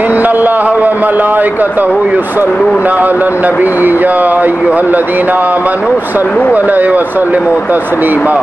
इन अल्लाह व मलाइकतहु युसल्लूना अलन नबी या अय्युहल्लज़ीना आमनू सल्लू अलैहि व सल्लिमू तस्लीमा।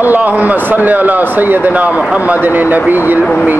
अल्लाहुम्म सल्लि अला सय्यदना मुहम्मदिन नबील उम्मी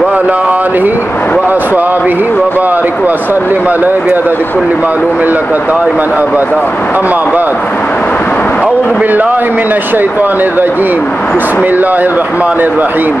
व अला आलिहि व अस्हाबिहि व बारिक व सल्लिम अलैहि बिअदद कुल्लि मालूमिन लक दाइमन अबदा। अम्मा बाद। औज़ु बिल्लाहि मिनश शैतानिर रजीम। बिस्मिल्लाहिर रहमानिर रहीम।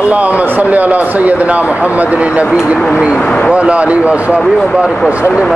अल्लाम सल सैदना महमद नबी उमी वाली वसाबी मुबारक वसलम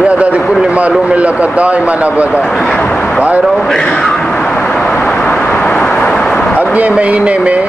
बेदकुल मालूम दायमन अबदा भाइरों अॻे महीने में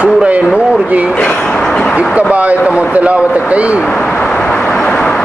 सूर नूर जी हिकु ॿ आयत मूं तिलावत कई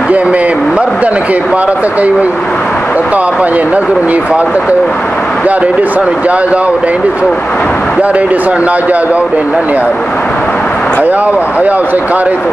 जंहिंमें मर्दनि खे पारत कई वई त तव्हां पंहिंजे नज़रुनि जी हिफ़ाज़त कयो जाॾे ॾिसणु जाइज़ आहे होॾे ॾिसो जाॾे ॾिसणु नाजाइज़ आहे होॾे न निहारो हयाव हयाव सेखारे थो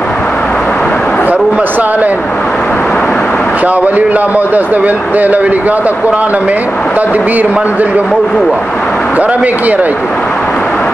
ख़रू मसाइल आहिनि शाह वली मोहदस लिखियो आहे त क़ुर में तदबीर मंज़िल जो मौज़ू आहे घर में कीअं रहिजे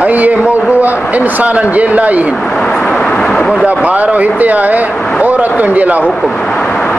ऐं इहे मौज़ू इंसाननि जे लाइ आहिनि मुंहिंजा भाइरो हिते आहे औरतुनि जे लाइ हुकुम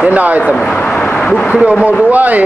हिन आयत में ॾुखियो मौज़ू आहे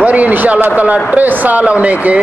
वरी इनशा ताला टे साल उन खे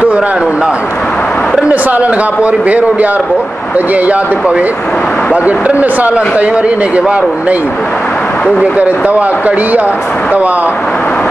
दुहिराइणो न आहे टिनि सालनि खां पोइ वरी भेरो ॾियारबो त जीअं यादि पवे, बाक़ी टिनि सालनि ताईं वरी वारो न ईंदो। तंहिंजे करे दवा कड़ी आहे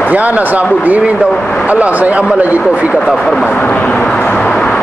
ध्यान सां ॿुधी वेंदव। अलाह साईं अमल जी तोहफ़ी था फरमाए।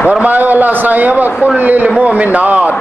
फरमायो, अलाह साईं कुल मोमिनात।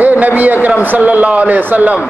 ए नबी अकरम सलाहु वसलम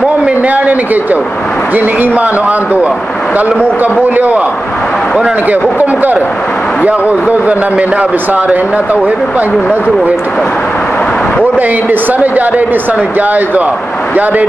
मोमिन नियाणियुनि खे चओ, जिन ईमान आंदो आहे कलमू क़बूलियो आहे उन्हनि हुकुम कर। या न में न अबसार न त उहे बि कर। ओॾे ॾिसनि जाॾे ॾिसणु जाइज़ आहे जाॾे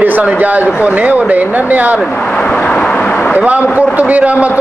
इमाम कुर्तबी रहमत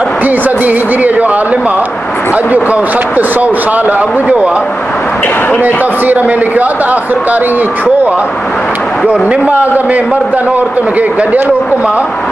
अठी सदी हिजरीअ जो आलिम आहे अॼु खां सत सौ साल अॻु जो आहे तफ़सीर में लिखियो आहे त आख़िरकार ईअं छो आहे जो निमाज़ में मर्दनि औरतुनि खे गॾियल हुकुम आहे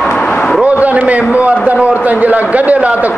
रोज़नि में मर्दनि औरतुनि जे लाइ गॾियल आहे त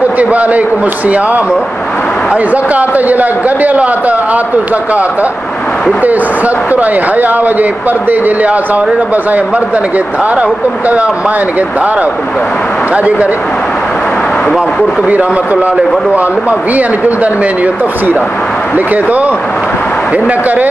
ज़कात जे लाइ गॾियल आहे त आतु ज़कात। हिते सत्र हयाव जे परदे जे लिहाज़ सां रब साईं मर्दनि धार हुकुम कयो आहे माइनि खे धार हुकुम कयो। आहे कुर्तबी रहमत वॾो आलिम आहे वीहनि जुल्दनि में इहो तफ़सीर लिखे थो, हिन करे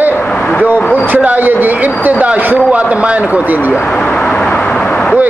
जो पुछड़ाईअ जी इब्तिदा शुरुआत माइनि खां थींदी आहे। उहे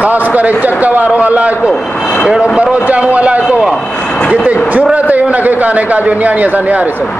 ख़ासि करे चक वारो इलाइक़ो अहिड़ो बरोचाणो इलाइक़ो जिते ज़रूरत ई हुनखे कान्हे का जो नियाणीअ सां निहारे सघे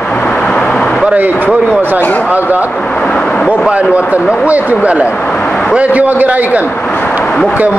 पर इहे छोरियूं असांखे आज़ादु, मोबाइलूं हथनि में उहे थियूं ॻाल्हाइनि उहे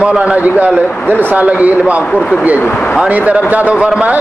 मौलाना जी ॻाल्हि दिलि सां लॻी इल्माम कुर्तुबीअ जी। हाणे तरफ़ छा थो फरमाए?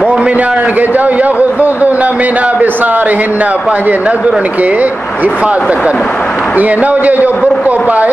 मोमिनियाणनि खे चओ यू पंहिंजे नज़रुनि खे हिफ़ाज़त कनि। ईअं न जो बुरको पाए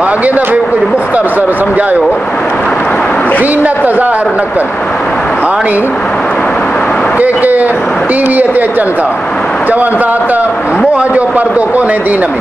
अॻे दफ़े कुझु मुख़्तरसर सम्झायो ज़ीनत ज़ाहिर न कनि। हाणे के के टीवीअ ते था, चवनि था त जो परदो कोन्हे दीन में।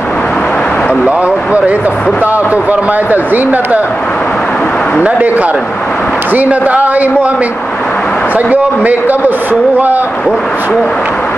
अलाह अकबर, हे त ख़ुदा थो फरमाए त ज़ीनत न ॾेखारनि। ज़ीनत आहे ई मुंहं में। सॼो मेकअप सूंहं,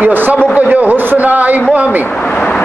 इहो सभु कुझु हुस्न आहे ई मुंहं में।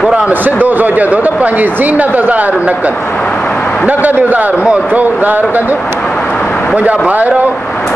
क़ुर सिधो सोचे थो त ज़ीनत ज़ाहिर न कनि। न कंदियूं मोह छो ज़ाहिर कंदियूं मुंहिंजा भाइर,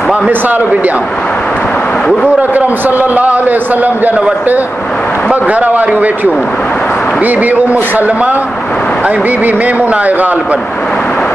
माँ मिसाल बि ॾियाँ हज़ूर अकरम सलाहु जन वटि ॿ घर ॿी उम सलमा ऐं ॿी बि मेमून आहे ॻाल्हि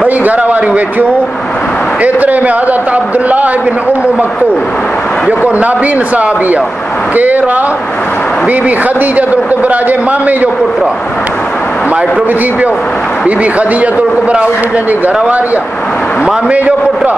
ॿई घर वारियूं वेठियूं में हज़रत अब्दुल्ला बिन उम मकतूब, जेको नाबीन साहबी आहे, केरु ॿी बि ख़दीजतुल कुबरा जे मामे जो पुटु माइट बि थी पियो। ॿी बि ख़दीजतुल कुबरा हुजूर जंहिंजी घर वारी आहे मामे जो पुटु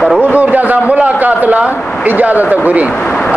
पर हुज़ूर जंहिंसां मुलाक़ात लाइ इजाज़त घुरी।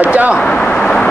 अचा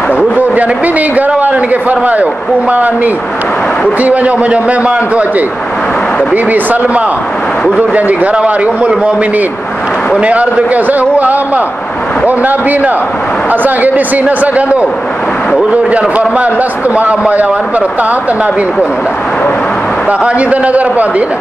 त हुज़ूर जन ॿिन्ही घर वारनि खे फरमायो, कुमानी उथी वञो मुंहिंजो महिमान थो अचे। त ॿी बि सलमा, हुज़ूर जंहिंजी घर वारी उमुल मोमिनीन उन अर्ज़ु कयोसीं हू आम आहे उहो न बि न असांखे ॾिसी न सघंदो। त हुज़ूर जन फरमायो लस्त माँ अमाया आहिनि पर तव्हां त नाबीन कोन न तव्हांजी त नज़र पवंदी न।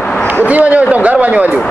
उथी वञो हितां घर वञो हलियो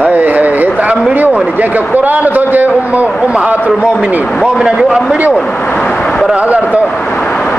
हे हे हे त अमड़ियूं आहिनि जंहिंखे क़ुर थो चए उम उम हातुल मोमिनी मोमिन जूं अमड़ियूं आहिनि पर हज़रत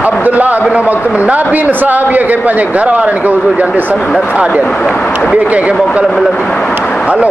अब्दुल्ला बिन मकतूम नाबीन साहबीअ खे पंहिंजे घर वारनि खे हुज़ूर जन ॾिसनि नथा ॾियनि। पिया ॿिए कंहिंखे मोकल मिलंदी? हलो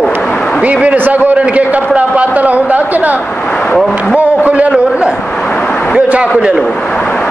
ॿी बि सगोरनि खे कपिड़ा पातल हूंदा की न? मुंहुं खुलियल हो न ॿियो छा खुलियल हो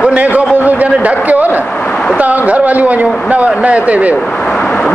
उन खां पोइ जन ढकियो हो न घर हली वञो न न हिते वियो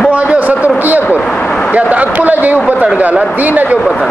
मुंहं जो सत्रु कीअं कोन्हे या त अकुल जी पतड़ ॻाल्हि आहे दीन जो पतड़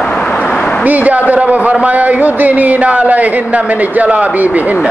ॿी जात रब फरमाया युदनी नाल हिन मिन जला बि हिन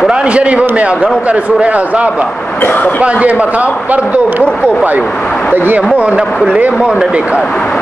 क़ुर शरीफ़ में आहे घणो करे सूर अज़ाब आहे त पंहिंजे मथां परदो बुरको पायो। त जीअं मुंहुं न खुले, मुंहुं न ॾेखारे।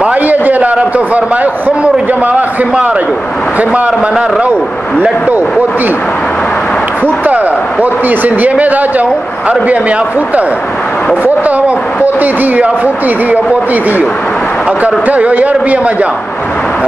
माईअ जे लाइ रब थो फरमाए, खुमुर जमा खिमार जो। खिमार माना रओ लटो पोती। फूत, पोती सिंधीअ में था चऊं अरबीअ में आहे फूत पोत पोती थी वियो फूती थी वियो पोती थी वियो अखर ठहियो अरबीअ मज़ा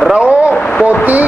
रओ पोती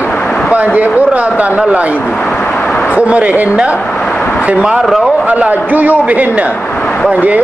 पंहिंजे उर तां न लाहींदी खुमर हिन खिमार रहो अला जुयू बि हिन पंहिंजे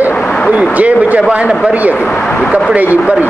जेब चइबा आहिनि परीअ खे कपिड़े जी परी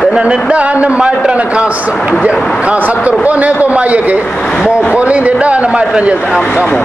त हिननि ॾहनि माइटनि खां खां सतरि कोन्हे को माईअ खे मुंहुं खोलींदे ॾहनि माइटनि जे साम्हूं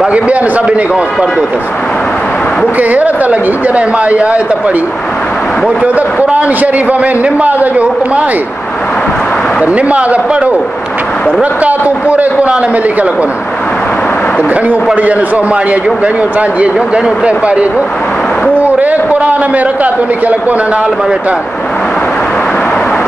बाक़ी ॿियनि सभिनी खां परदो अथसि मूंखे हैरत लॻी जॾहिं माँ इहा आहे त पढ़ी मूं चयो त क़ुर शरीफ़ में निमाज़ जो हुकुम आहे त निमाज़ पढ़ो। रकातूं पूरे क़ुर में लिखियलु कोन्हनि त घणियूं पढ़जनि सोमाणीअ जूं घणियूं सांझीअ जूं घणियूं टे पारीअ जूं पूरे क़ुर में रकातूं लिखियलु कोन्हनि हाल में वेठा आहिनि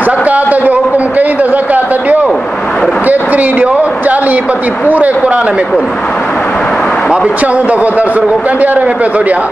ज़कात जो हुकुम कई त ज़कात ॾियो पर केतिरी ॾियो चालीह पती पूरे क़ुर में कोन्हे माँ बि छहों दफ़ो दर्स रुगो कंडियारे में पियो थो ॾियाँ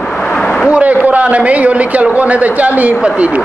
पूरे क़ुर में इहो लिखियलु कोन्हे त चालीह पती ॾियो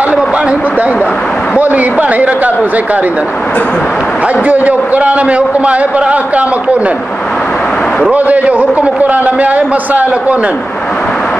आलिम पाण ई ॿुधाईंदा ॿोली पाण ई रकातूं सेखारींदनि हज जो क़ुर में हुकुम आहे पर अहकाम कोन्हनि रोज़े जो हुकुम क़ुर में आहे मसाइल कोन्हनि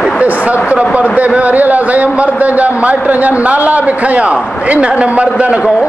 हिते सत्र परदे में वरी अलाए साईं मर्दनि जा माइटनि जा नाला बि खयां। इन्हनि मर्दनि खां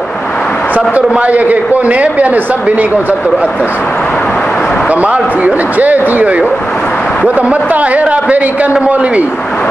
सतरि माईअ खे कोन्हे, ॿियनि सभिनी खां सतरि अथसि। कमाल थी वियो वियो छो त हेरा फेरी कनि मोलवी।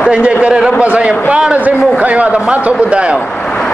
तंहिंजे करे रब साईं पाण सिमूं खयो आहे त माँ थो ॿुधायां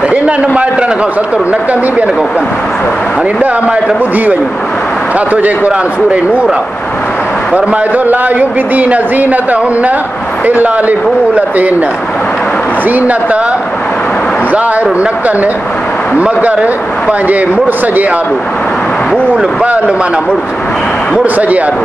त माइटनि खां सतरि न कंदी, ॿियनि खां कंदी। हाणे माइट ॿुधी वञूं। छा थो चए क़ुर सूरे नूर आहे। फरमाए थो, ला युबदीन ज़ीनत हुन ज़ाहिर न कनि मगर पंहिंजे मुड़ुस जे आॾो। भूल, बल माना मुड़ुस मुड़ुस जे आॾो।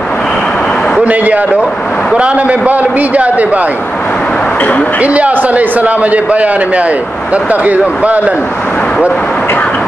उन जे आॾो क़ुर में बल ॿी जाइ ते बि आहे। इलियास सलाम जे बयान में आहे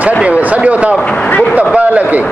छॾे, सॼो था पुट बल खे।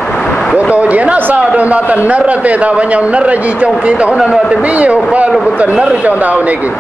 छो त हुजे न असां वटि हूंदा त नर ते था वञूं नर जी चौकी त हुननि वटि बि इहो बल पुट नर चवंदा हुनखे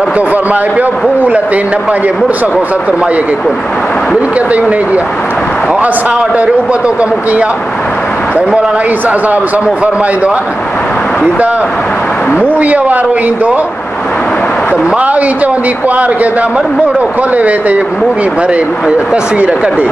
रब थो फरमाए पियो, फूल ते न पंहिंजे मुड़ुस खां सतरि माईअ खे कोन्हे मिल्कियत ई हुन जी आहे ऐं असां वटि वरी उबतो कमु कीअं आहे साईं मौलाना ईसा साहिबु साम्हूं फरमाईंदो आहे न? की त मूवीअ वारो ईंदो, त माउ ई चवंदी कुंवार खे त अमर मुड़ो खोले वेह त मूवी भरे, तस्वीर कढे।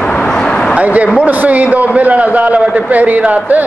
ऐं जे मुड़ुसु ईंदो मिलण ज़ाल वटि पहिरीं राति,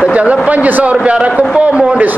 त चवंदो पंज सौ रुपया रख पोइ मुंहुं ॾिस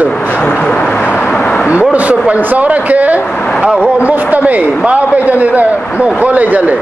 मुड़ुसु पंज सौ रखे उहो मुफ़्त में माउ पई चवंदी त मुंहुं खोले झले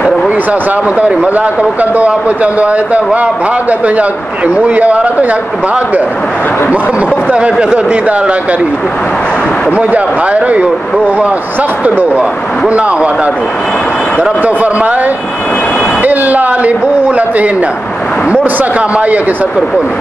पर ईसा साहिबु त वरी मज़ाक बि कंदो आहे पोइ चवंदो आहे त, वाह, भाग तुंहिंजा मूवीअ वारा तुंहिंजा भाग। मुफ़्त में पियो थो दीदार करी। त मुंहिंजा भाइर इहो ॾोह आहे सख़्तु ॾोह आहे गुनाह हुआ ॾाढो। तरफ़ थो फरमाए इला लिबूलत हिन मुड़ुस खां माईअ खे सतुर कोन्हे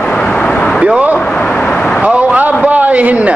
ॿियो ऐं अबा हिन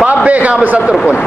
बाबे खां बि सतुर कोन्हे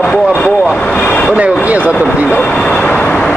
अबो अबो आहे उनजो कीअं सतुर थींदो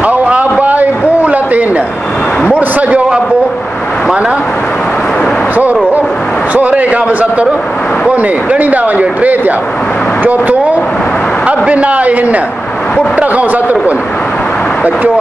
ऐं आबाई बूलत हिन मुड़ुस जो अबो माना सोहरो सोहरे खां बि सतरि कोन्हे ॻणींदा वञो टे थिया चोथों अबिना हिन पुट खां सतुर कोन्हे बचो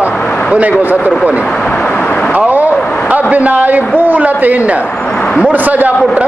उन खां सतुर कोन्हे ऐं अबिनाई बूलत हिन मुड़ुस जा पुट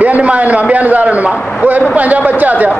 ॿियनि मायुनि माँ ॿियनि ज़ालनि माँ उहे बि पंहिंजा बचा थिया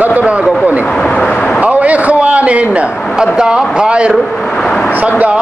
सतुर हुन खां इखवान हिन अदा भाइर सगा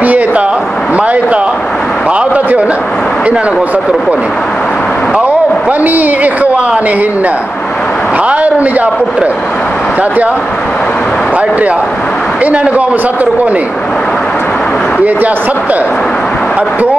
पीएता माइता भाउ त थियो न, इन्हनि खां सतुर कोन्हे ऐं बनी इखवान हिन भाइरुनि जा पुट छा भाइटिया इन्हनि खां बि सतुर कोन्हे इहे थिया सत, अठो,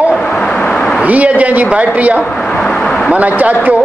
हीअ जंहिंजी भाइटी आहे माना चाचो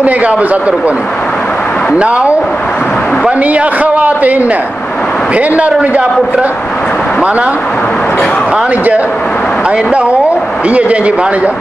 उन खां बि सतुर कोन्हे नाओ बनी अखवात हिन भेनरुनि जा पुट, माना आणज, ऐं ॾहों, हीअ जंहिंजी भाणजा,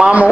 मामू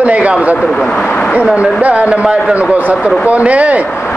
उन खां बि सतुर कोन्हे इन्हनि ॾहनि माइटनि खां सतुर कोन्हे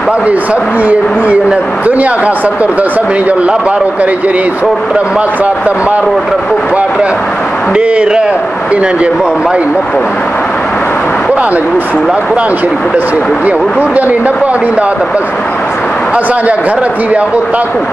बाक़ी हिन दुनिया खां सतुर त सभिनी जो लाभारो करे छॾी सोट मासात, मारोट, फुफाट ॾेर इन्हनि जे मुंहुं माई न पवंदी क़ुर जो उसूल आहे क़ुर शरीफ़ ॾसे थो जीअं हुजूर जॾहिं न पव ॾींदा हुआ त घर थी विया पोइ ताकूं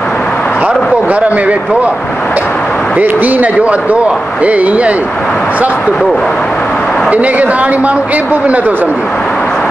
हर को घर में वेठो आहे हे दीन जो अदो आहे हे हीअं सख़्तु ॾोह आहे इन खे त हाणे माण्हू एब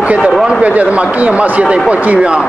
मूंखे त रोअण पियो अचे त माँ कीअं मासीअ ताईं पहुची वियो? आहियाँ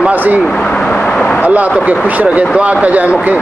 मासी अलाह तोखे ख़ुशि रखे, दुआ कजांइ मूंखे।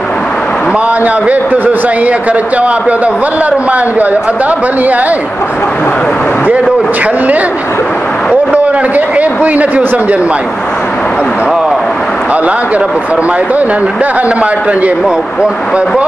माँ अञा वेठुसि साईं अखर चवां पियो त वलर माइनि जो अदा भली आहे। जेॾो छल, ओॾो उन्हनि खे एब ई नथियूं सम्झनि मायूं। अलाह हालाँकि रब फरमाए थो, हिननि ॾहनि माइटनि जे मुंहुं कोन पइबो,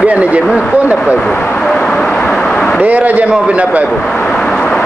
ॿियनि जे मुंहुं कोन पइबो। ॾेर जे मुंहुं बि न पइबो।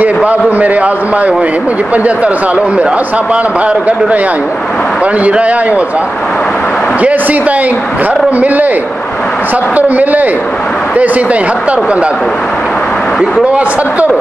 इहे बाज़ू मेरे आज़माए हुई मुंहिंजी पंजहतरि साल उमिरि आहे असां पाण ॿाहिरि गॾु रहिया आहियूं। पढ़ी रहिया आहियूं असां। जेसीं ताईं घरु मिले सतुर मिले, तेसीं ताईं हतरु कंदा कयो हिकिड़ो आहे सतुर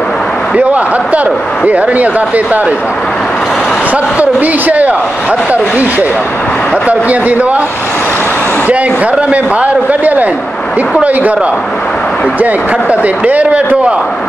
ॿियो आहे हतर हे हरणीअ सां टेतारे सां। सतुर ॿी शइ आहे हतर ॿी शइ घर में ॿाहिरि आहिनि, हिकिड़ो ई घरु आहे जंहिं खट ते ॾेर वेठो आहे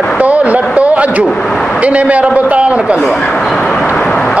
अटो लटो अजू इन में रब तावन कंदो आहे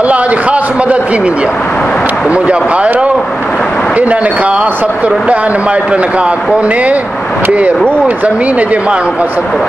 अलाह जी ख़ासि मदद थी वेंदी आहे त मुंहिंजा भाइरो इन्हनि खां सतरि ॾहनि माइटनि खां कोन्हे रूह ज़मीन जे माण्हू खां सतरि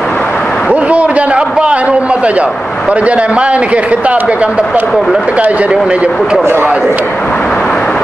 हुज़ूर जन अबा आहिनि उमत जा, पर जॾहिं माइनि खे ख़िताब पिया कनि त परतो लटकाए छॾियो उनजे पुठियो रवाज़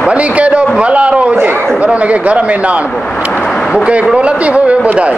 भली केॾो भलारो हुजे, पर हुनखे घर में न आणबो मूंखे हिकिड़ो लतीफ़ो पियो ॿुधाए।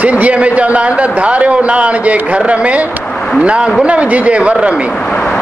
सिंधीअ में चवंदा आहिनि त धारियो न आणिजे घर में ना गुन विझिजे वर में।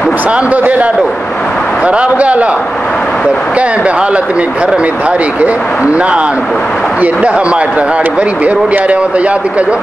नुक़सानु थो थिए ॾाढो। ख़राबु ॻाल्हि आहे त कंहिं बि हालत में घर में धारी खे न आणिबो इहे ॾह माइट हाणे वरी भेरो ॾियारियांव त यादि कजो।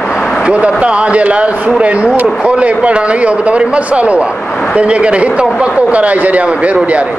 छो त तव्हांजे लाइ सूर नूर खोले पढ़णु इहो बि त वरी मसालो आहे। तंहिंजे करे हितां पको कराए छॾियांव भेरो ॾियारे।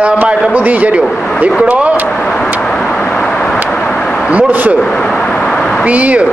ॾह माइट ॿुधी छॾियो। हिकिड़ो मुड़ुसु, पीउ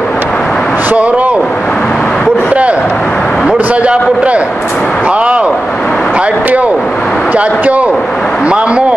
सोहरो पुट मुड़ुस जा पुट भाउ फाटियो चाचो, मामो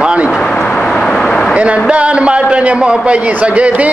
भाणीज इन ॾहनि माइटनि जे मुंहुं पइजी सघे थी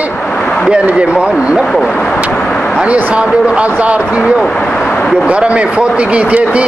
ॿियनि जे मुंहुं न पवंदी हाणे असां आज़ार थी वियो जो घर में फोतिगी थिए थी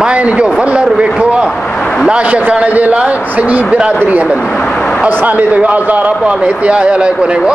माइनि जो वलर वेठो आहे लाश करण जे लाइ सॼी बिरादरी हलंदी। असां ॾे त इहो आज़ार आहे पोइ हिते आहे को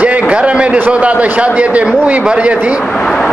जंहिं घर में ॾिसो था त शादीअ ते मूवी भरिजे थी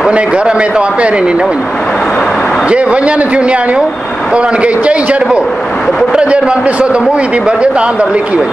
उन घर में तव्हां पहिरें ॾींहुं न वञो जे वञनि थियूं नियाणियूं त उन्हनि खे चई छॾिबो त पुट जे महिल ॾिसो त मूवी थी भरिजे तव्हां अंदरि लिखी वञो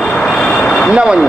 न वञो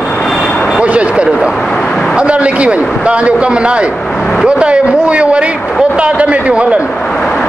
कोशिशि करियो तव्हां अंदरि लिखी वञो तव्हांजो कमु न आहे छो त हे मूवियूं वरी ओताक में थियूं हलनि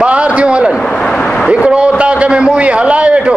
ॿाहिरि थियूं हलनि हिकिड़ो ओताक में मूवी हलाए वेठो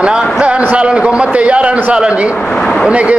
माना ॾहनि सालनि खां मथे यारहनि सालनि जी। उनखे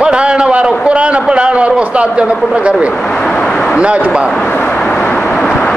पढ़ाइण वारो क़ुर पढ़ाइण वारो उस्ताद चवंदो पुट घर वे न अचु ॿार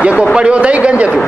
जेको पढ़ियो अथई गंज थियो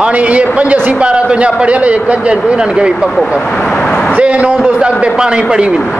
हाणे इहे पंज सिपारा तुंहिंजा पढ़ियल इहे गंज थियूं इन्हनि खे बि पको कर। ज़हन हूंदुसि त अॻिते पाण ई पढ़ी वेंदी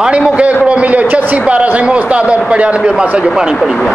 हाणे मूंखे हिकिड़ो मिलियो, छह सिपारा साईं माँ उस्ताद वटि पढ़िया न ॿियो माँ सॼो पाण ई पढ़ी वियो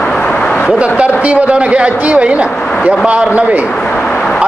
छो त तरतीब त हुनखे अची वई न या ॿार न वेहे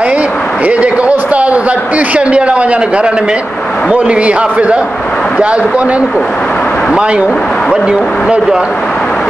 ऐं हे जेके उस्ताद सां ट्यूशन ॾियणु वञनि घरनि में, मौलवी हाफ़िज़ जाइज़ कोन्हनि को मायूं, वॾियूं, नौजवान,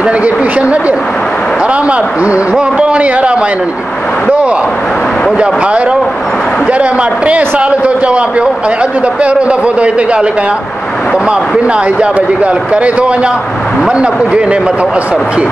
इन्हनि खे ट्यूशन न ॾियनि। हराम आहे पवणी हराम आहे हिननि जी ॾोह आहे मुंहिंजा भाइर जॾहिं माँ टे साल थो चवां पियो, ऐं अॼु त पहिरियों दफ़ो थो हिते ॻाल्हि कयां, त माँ बिना हिजाब जी ॻाल्हि करे थो वञा, मन कुझु हिन मथां असरु थिए।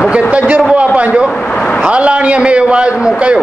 मूंखे तजुर्बो आहे पंहिंजो, हालाणीअ में इहो वाइज़ मूं कयो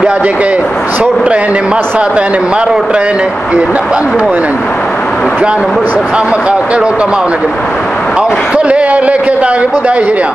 ॿिया जेके सोट आहिनि मासात आहिनि मारोट आहिनि इहे न पंधो हिननि जी। जान मुड़ुस खाम खां कहिड़ो कमु आहे लेखे तव्हांखे ॿुधाए छॾियाँ।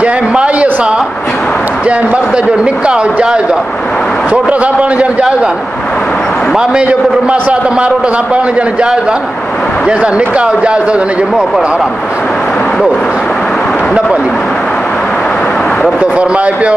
जंहिं माईअ सां मर्द जो निकाह जाइज़ आहे। सोट सां पढ़णु ॼण जाइज़ न? मामे जो पुटु मासा त मारोट सां पढ़णु ॼण जाइज़ आहे न? जैसा निकाह मुंहुं पढ़ हराम अथसि ॾो न पवंदी रब थो फरमाए पियो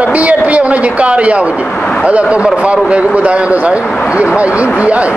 पर ॿी टीह हुनजी कार इहा हुजे। हज़रत उमर फारूक खे ॿुधायूं त साईं हीअ माई ईंदी आहे।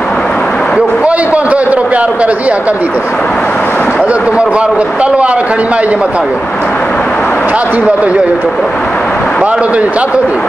ॿियो कोई कोन थो एतिरो प्यारु करेसि इहा कंदी अथसि। हज़रत उमर फारूक तलवार खणी माई जे मथां वियो। छा थींदो आहे तुंहिंजो इहो छोकिरो? ॿारो तुंहिंजो छा थो थिए?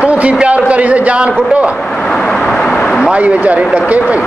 तूं थी प्यारु करीसि, जान खुटो आहे माई वीचारी ॾके पई।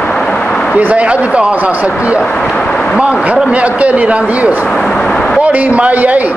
की साईं, अॼु तव्हां सां सची आहे। माँ घर में अकेली रहंदी हुयसि ओड़ी माई आई,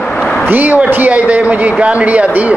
धीउ वठी आई त मुंहिंजी गानड़ी आहे धीउ।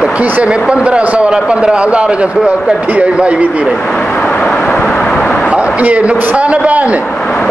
त खीसे में पंद्रहं सौ अलाए पंद्रहं हज़ार जो कढी आई माई विधी रही हा इहे नुक़सान बि आहिनि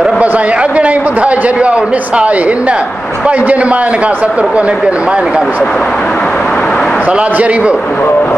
रब साईं अॻिणे ई ॿुधाए छॾियो आहे निसा आहे हिन पंहिंजनि माइनि खां सतरि कोन्हे ॿियनि माइनि खां बि सतरि सलाद शरीफ़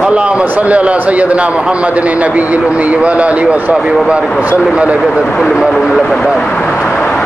अलाह सल सैदना मोहम्मद नबी अली वसाबी वबारक वसलम कुल मालूम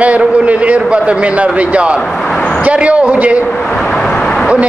गैर उल इरबत मिन रिजाल चरियो हुजे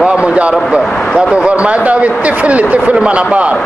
वाह मुंहिंजा रब फरमाए त बि तिफ़िल तिफ़िल माना ॿार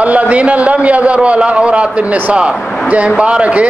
अलाह दीन लम यज़र औरात निसा। जंहिं ॿार खे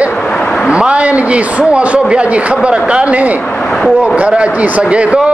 माइनि जी सूंहं सोभिया जी ख़बर कान्हे उहो घर अची सघे थो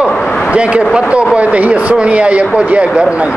जंहिंखे पतो पए त हीअ सुहिणी आहे हीअ कोजी आहे घर न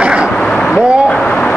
मूं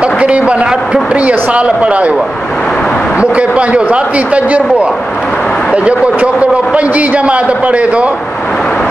तक़रीबन अठटीह साल पढ़ायो आहे मूंखे पंहिंजो ज़ाती तजुर्बो आहे त जेको पंजी जमात पढ़े थो,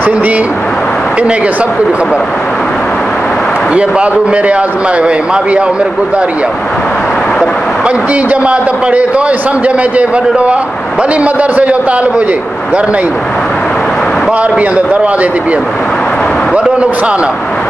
सिंधी इन खे सभु कुझु ख़बर इहे बाज़ू मेरे आज़माए हुए माँ बि इहा उमिरि गुज़ारी आहे त पंजी जमात पढ़े ऐं सम्झ में वॾड़ो आहे भली मदरसे जो तालिब हुजे घर न ईंदो ॿाहिरि बीहंदो दरवाज़े ते बीहंदो वॾो नुक़सानु आहे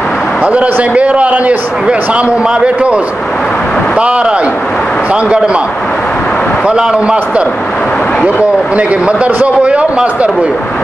हज़रत साईं ॿेर वारनि जे साम्हूं वेठो तार आई, सांगड़ माँ, फलाणो मास्तर जेको उनखे मदरसो बि हुयो मास्तर बि हुयो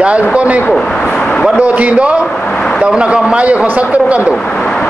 जाइज़ कोन्हे को थींदो त हुनखां माईअ खां सतरू कंदो।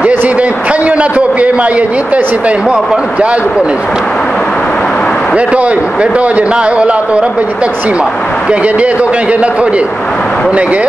जेसीं ताईं थञ नथो पीए माईअ जी, तेसीं ताईं मुंहुं पण जाइज़ वेठो वेठो हुजे, न आहे औलाद रब जी तक़सीम आहे। कंहिंखे ॾिए थो, कंहिंखे नथो ॾिए। हुनखे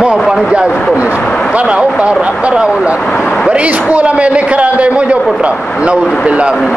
मुंहुं पण जाइज़ कोन्हे। पढ़ाओ ॿार आहे औलाद वरी स्कूल में लिखाईंदे मुंहिंजो पुटु। आहे नवूज़ बिला में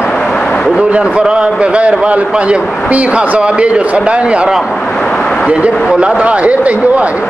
हुज़ूर जन फरमाए, बग़ैर वाल, पंहिंजे पीउ खां सवाइ जो सॾाइण हराम। आहे जंहिंजे औलाद आहे त इहो आहे.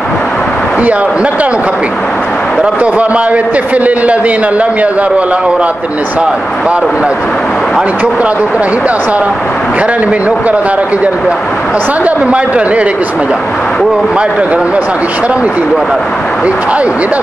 इहा न करणु खपे रब थो फरमाए ॿार हुन जी हाणे छोकिरा छोकिरा हेॾा सारा, घरनि में नौकर था रखिजनि पिया. असांजा बि माइट आहिनि क़िस्म जा. उहो माइट घरनि में असांखे शर्म ई थींदो आहे ॾाढो. हे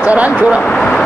सारा छोरा.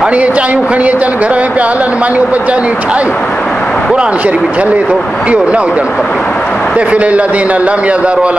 हाणे इहे चांहियूं खणी अचनि घर में पिया, हलनि मानियूं पचाइनि छा आहे क़ुर शरीफ़ झले थो, इहो न हुजणु खपे.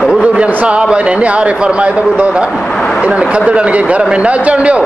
त हुज़ूर जन साहब ने, निहारे फरमाए त ॿुधो था इन्हनि खदड़नि खे घर में न अचणु ॾियो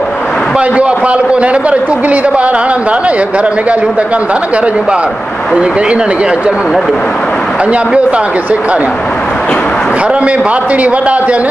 पंहिंजो अफ़ाल कोन्हे पर चुगली त ॿाहिरि हणनि था न इहे घर में ॻाल्हियूं त कनि था न, घर जूं ॿाहिरि तंहिंजे करे इन्हनि खे अचणु न ॾियो अञा ॿियो तव्हांखे सेखारियाँ। घर में भातिड़ी वॾा थियनि,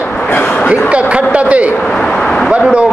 हिकु खट ते वॾड़ो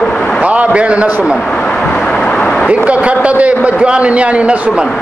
भाउ भेण न सुम्हनि। हिकु खट ते ॿ जवान नियाणियूं न सुम्हनि।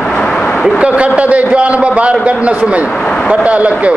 हिकु खट ते जवान ॿ ॿार गॾु न सुम्हनि। खट अलॻि कयो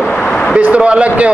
बिस्तरो अलॻि कयो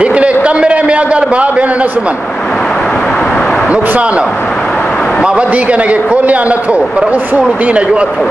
हिकिड़े कमरे में अगरि भाउ भेण न सुम्हनि नुक़सानु आहे माँ वधीक हिनखे खोलियाँ पर उसूल दीन जो अथव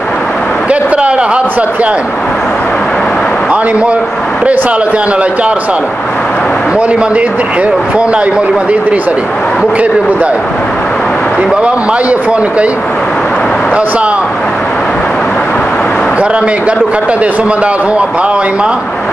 केतिरा अहिड़ा हादसा थिया आहिनि हाणे मो टे साल थिया आहिनि अलाए चारि साल। मोली मंदी फ़ोन आई, मोली मंदी इदरी सॼी मूंखे बि ॿुधाए की बाबा माईअ फ़ोन कई। त असां घर में गॾु खट ते सुम्हंदासीं भाउ ऐं माँ।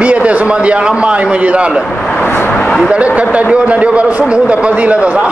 ॿीअ ते सुम्हंदी आहे अमा ऐं मुंहिंजी ज़ाल जी दड़े खट ॾियो न ॾियो पर सुम्हूं त फज़ीलत सां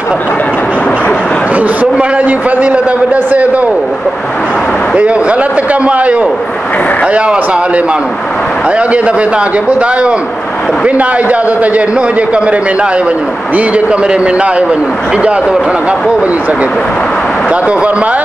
सुम्हण जी फज़ीलत बि ॾसे थो इहो ग़लति कमु आयो हयाव असां हले माण्हू ऐं अॻे दफ़े तव्हांखे ॿुधायो त बिना इजाज़त जे नुंहं जे कमरे में न आहे वञिणो धीउ जे कमरे में न आहे वञिणो इजाज़त वठण खां पोइ वञी सघे थो छा थो फरमाए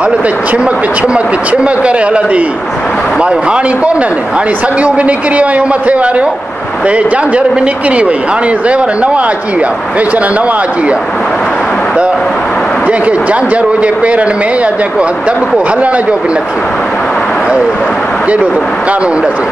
हल त छिमक छिमक छिम करे हलंदी। मायूं हाणे कोन्हनि हाणे सॻियूं बि निकिरी वियूं मथे वारियूं, त हे झांझर बि निकिरी वई। हाणे ज़ेवर नवां अची विया, फ़ैशन नवां अची विया। त जंहिंखे झांझर हुजे पेरनि में, या जंहिंखो दॿको हलण जो बि न थिए केॾो त कानून ॾसे।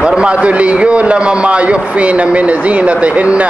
फरमातुली यो लम माँ युफ़ीन मिन ज़ीनत हिन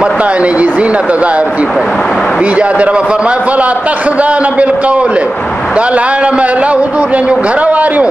मता इन जी ज़ीनत ज़ाहिर थी पए। ॿी जा तरफ़ फरमाए फला तख़ज़ान बिल कौल। ॻाल्हाइण महिल हुज़ूर जंहिंजूं घर वारियूं,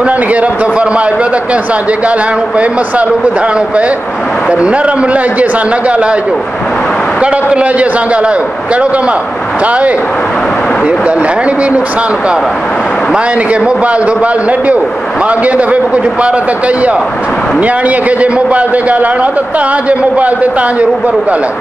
उन्हनि खे रब थो फरमाए पियो त कंहिंसां जे ॻाल्हाइणो पए, मसालो ॿुधाइणो पए, त नरम लहजे सां न ॻाल्हाइजो, कड़क लहजे सां ॻाल्हायो। कहिड़ो कमु आहे? छा आहे? इहो ॻाल्हाइण बि नुक़सानकार आहे। माइनि खे मोबाइल धोबाइल न ॾियो। माँ अॻे दफ़े बि कुझु पार त कई आहे। नियाणीअ खे जे मोबाइल ते ॻाल्हाइणो आहे, त तव्हांजे मोबाइल ते तव्हांजे रूबरू ॻाल्हाए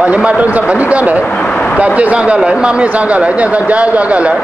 पंहिंजे माइटनि सां भली ॻाल्हाए। चाचे सां ॻाल्हाए, मामे सां ॻाल्हाए जंहिंसां जाइ जा ॻाल्हाए,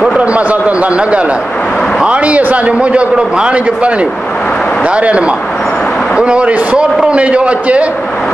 छोटनि मासातनि सां न ॻाल्हाए। हाणे असांजो मुंहिंजो हिकिड़ो भाण जो परिणियो धारियनि माँ। उन वरी सोटु उन अचे,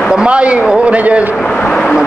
त माई हुनजे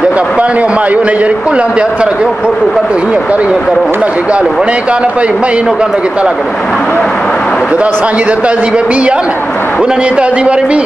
जेका परिणियो माई, उन हंधि हथ रखियो फोटू कढो, हीअं कर, हीअं करो हुनखे ॻाल्हि वणे कान पई महीनो कान की तलाक ॾे त असांजी त तहज़ीब ॿी आहे न, हुननि जी तहज़ीब वरी ॿी,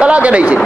तलाक ॾेई छॾी।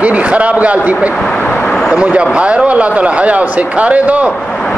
केॾी ख़राबु ॻाल्हि थी पई। त मुंहिंजा भाइरो अलाह ताला हया सेखारे थो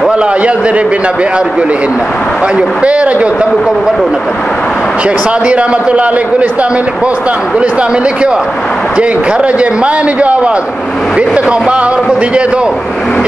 भला यज़रे बि बे अर्जुल हिन पंहिंजो पेर जो दॿको बि वॾो न कंदो शेख सादी रहमत गुलिस्ता में पोस्तान गुलिस्ता में लिखियो आहे घर, जे माइनि जो आवाज़ु भित खां ॿाहिरि ॿुधिजे थो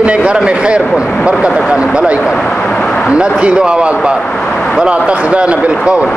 इन घर में ख़ैर कोन्हे बरकत कान्हे भलाई कान्हे न थींदो आवाज़ु ॿाहिरि भला तख़्ज़ न बिल्कुलु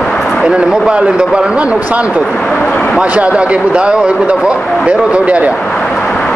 इन्हनि मोबाइल मोबाइलनि माँ नुक़सानु थो। थिए माँ शायदि अॻे ॿुधायो हिकु दफ़ो, भेरो थो ॾियारिया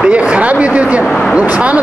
त इहे ख़राबियूं थियूं थियनि नुक़सान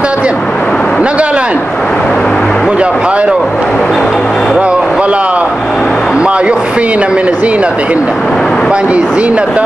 न ॻाल्हाइनि मुंहिंजा भाइरो भला माँ मिन ज़ीनत हिन पंहिंजी ज़ीनत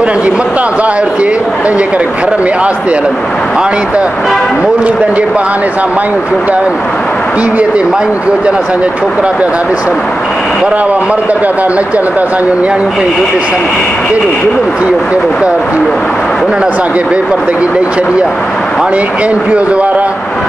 उन्हनि जी मतां ज़ाहिर थिए, तंहिंजे करे घर में आस्ते हलंदी हाणे त मौलूदनि जे बहाने सां मायूं थियूं ॻाइनि टीवीअ ते मायूं थियूं अचनि, असांजा छोकिरा पिया था परावा मर्द पिया था नचनि, त असांजूं नियाणियूं पियूं थियूं ॾिसनि। केॾो ज़ुल्म थी वियो कहर थी वियो। उन्हनि असांखे बेपरदगी ॾेई छॾी आहे। एन पी ओज़ वारा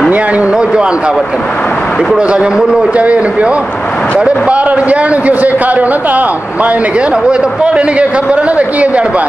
नियाणियूं नौजवान था हिकिड़ो असांजो मुलो चवेनि पियो ॾाढे ॿार ॼण थियो सेखारियो न तव्हां। माँ हिनखे न, उहे त ख़बर न त कीअं ॼणबा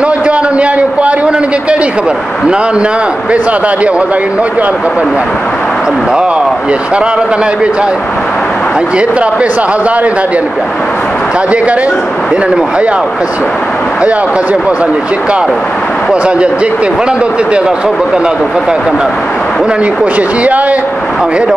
नौजवान नियाणियूं कुआरियूं उन्हनि खे ख़बर? न न, पैसा था ॾियूं नौजवान खपनि नियाणियूं अलाह इहा शरारत न आहे ॿियो छा आहे? ऐं पैसा हज़ारे था ॾियनि पिया, छाजे हया खसियो। हया खसियो पोइ शिकार पोइ असांजे जेके वणंदो तिते असां सोभ कंदासीं फतह कंदासीं उन्हनि जी कोशिशि इहा आहे ऐं हेॾो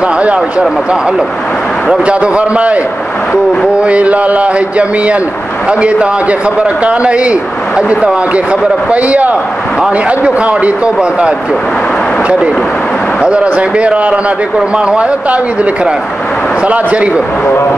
त हया शर्म सां हलूं। रब छा थो फरमाए, तूं पोइ लाला जमीअनि अॻे तव्हांखे ख़बर कान हुई अॼु तव्हांखे पई आहे हाणे अॼु खां वठी तोब था अचो छॾे ॾियो हज़र हिकिड़ो माण्हू आयो तावीज़ लिखाइणु सलाद शरीफ़।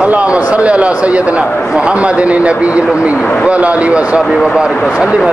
अलाह सल सैदना मोहम्मद नबी उम्मी वलाली वसाबी वबारिक वसलिम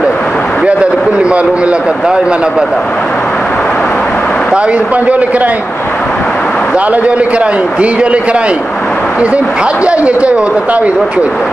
बेदद कुल मालूम दाइमन अबदा। तावीज़ पंहिंजो लिखाई ज़ाल जो लिखाई धीउ जो इहे साईं भाॼा इहे चयो त तावीज़ वठियो हिते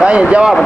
साईं जवाबु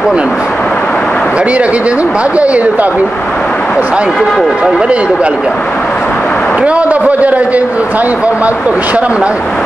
घड़ी रखी चई भाॼा इहे जो तावीज़ त साईं चुपो साईं वॾे दफ़ो जॾहिं चई त साईं फरमाए तोखे शर्म न आहे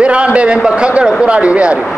विरांडे में ॿ खगड़ कुराड़ियूं विहारियूं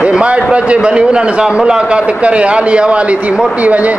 हे माइट अचे भली उन्हनि मुलाक़ात करे, हाली हवाली थी मोटी वञे।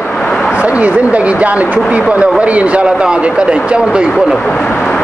सॼी ज़िंदगी जान छुटी पवंदो, वरी इनशा तव्हांखे कॾहिं चवंदो ई को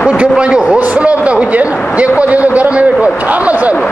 कुझु हौसलो त हुजे न। जेको घर में वेठो आहे, छा मसाइलो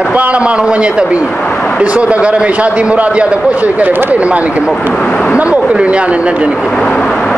ऐं पाण माण्हू त त घर में शादी मुरादी आहे त कोशिशि करे, वॾे निमानी मोकिलियो। न मोकिलियो नियाणे नंढनि खे।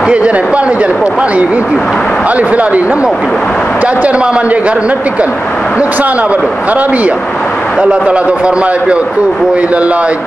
इहे जॾहिं पाणीजनि पोइ पाणी वेंदियूं हाली फ़िलहाल न मोकिलियो। चाचनि मामनि जे घर न टिकनि, नुक़सानु आहे वॾो ख़राबी त अलाह ताला थो फरमाए पियो तू बोई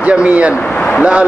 ज़मीन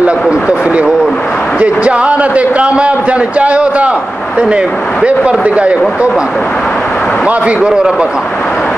लकुम तुफली होन जे जहान ते कामयाबु थियणु चाहियो था त इन बेपरदिगाईअ खां तोबा कयो माफ़ी घुरो रब खां।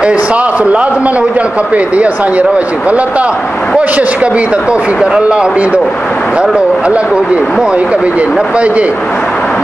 अहसास लाज़मन हुजणु खपे त हीअ असांजी रवश ग़लति आहे कोशिशि कबी त तोहफ़ी कर अलाह ॾींदो। घरड़ो अलॻि हुजे, मुंहुं हिक ॿिए जे न पइजे।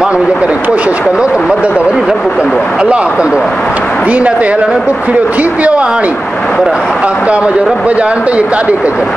माण्हू जेकॾहिं कोशिशि कंदो त मदद वरी रब कंदो आहे, अलाह कंदो आहे। दीन ते हलणु ॾुखियो थी पियो आहे हाणे, पर अहकाम जो रब जा आहिनि त इहे काॾे कजनि?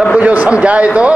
रब जो सम्झाए थो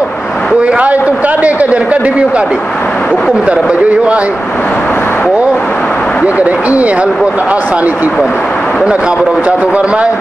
उहे आहे तूं काॾे कजनि? कढबियूं काॾे? हुकुम त रब जो इहो आहे। पोइ जेकॾहिं ईअं हलबो त आसानी थी पवंदी। उनखां पोइ छा थो फरमाए?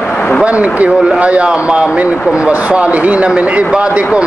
वन किहोल अया माँ मिन कुम वसाल ही न मिन इबादिकुम।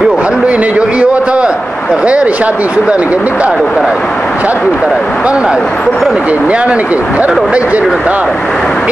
ॿियो हल इन जो इहो अथव। त ग़ैर शादी शुदन खे निकारो करायो शादियूं करायो परणायो पुटनि खे नियाणियुनि खे घरड़ो ॾेई छॾियो तार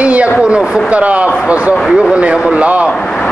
ईअं कोन फुकरा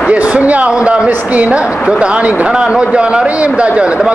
जे सुञा हूंदा मिसकीन छो त हाणे घणा नौजवान रीम था चवनि त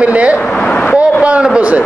मिले पढ़णु पुसि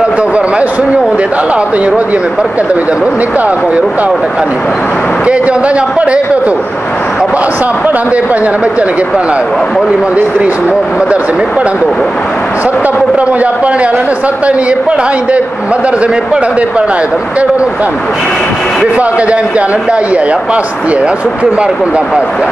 रब थो फरमाए सुञो हूंदे त अलाह तुंहिंजी रोज़ीअ में बरकत विझंदो निकाह खां रुकावट कान्हे के चवंदा अञा पढ़े पियो थो अब असां पढ़ंदे पंहिंजनि बचनि खे पढ़ायो आहे मौली मोहम्मद मदरसे में पढ़ंदो हो सत पुट मुंहिंजा पढ़ियल आहिनि सत इहे पढ़ाईंदे मदरसे में पढ़ंदे पढ़ाए अथमि कहिड़ो नुक़सानु थियो विफ़ाक़ जा इम्तिहान ॾाई आया पास थी आया सुठियुनि मार्कुनि सां पास थिया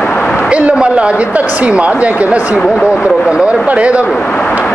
इल्मु अलाह जी तक़सीम आहे जंहिंखे नसीबु हूंदो ओतिरो कंदो वरी पढ़े थो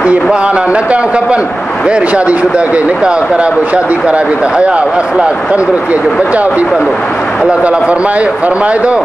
इहे बहाना न करणु खपनि ग़ैर शादीशुदा खे निकाह कराइबो शादी कराइबी त हया अख़लाक तंदुरुस्तीअ जो बचाव थी पवंदो अलाह ताला फरमाए फरमाए थो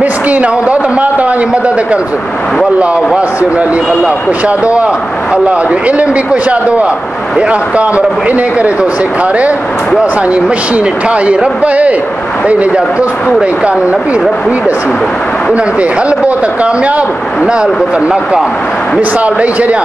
मिसकी न हूंदो त माँ मदद कंदुसि अलाह वासियुनि अली अलाह कुशादो आहे जो इल्मु बि कुशादो आहे हे अहकाम रब इन करे थो सेखारे, जो असांजी मशीन ठाही रब आहे त इन जा दुस्तूर कानून बि रब ई ॾसींदो। उन्हनि ते हलबो त कामयाबु, न हलबो त नाकाम। मिसाल ॾेई छॾियाँ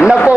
न को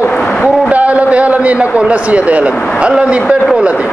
ऑयल ते हलंदी न को लस्सीअ ते हलंदी हलंदी पेट्रोल ते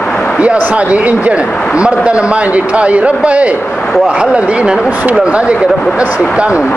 इहा असांजी इंजण मर्दनि माइन जी ठाही रब आहे उहा हलंदी इन्हनि उसूलनि सां जेके रब ॾसे कानून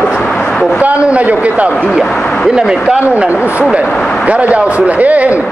पोइ कानून जो किताब हीअ आहे हिन में कानून आहिनि उसूल आहिनि घर जा उसूल हे आहिनि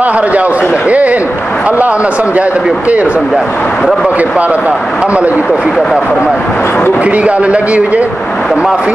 ॿाहिरि जा उसूल हे आहिनि अलाह न सम्झाए त ॿियो केरु सम्झाए। रब खे पार था अमल जी तोफ़ी था फ़रमाए। ॾुखड़ी ॻाल्हि लॻी हुजे त माफ़ी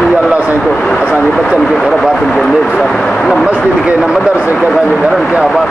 मुंहिंजे अलाह साईं तो असांजे बचनि खे घर भातियुनि खे कर न मस्जिद खे न मदरसे खे असांजे घरनि खे आबाद।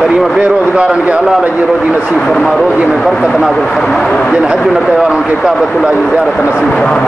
करीम बेरोज़गारनि खे हलाल जी रोज़ी नसीब फरमा रोज़ीअ में बरकत नाज़िल फरमा। जिन हज न कयो आहे उन्हनि खे काबतुल्ला जी ज़ियारत नसीब फरमा।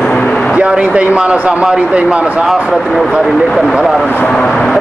ॼाणी त ईमान सां मारी त सां आख़िरत में उथारी नेकनि भलारनि सां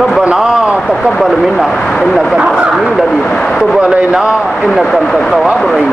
रबना तकबल मिना इन कन समील अली। तुब अलैना इन कन तवाब रही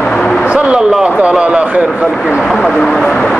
सल्लल्लाहु तआला अला खैर खल्क़ि मुहम्मद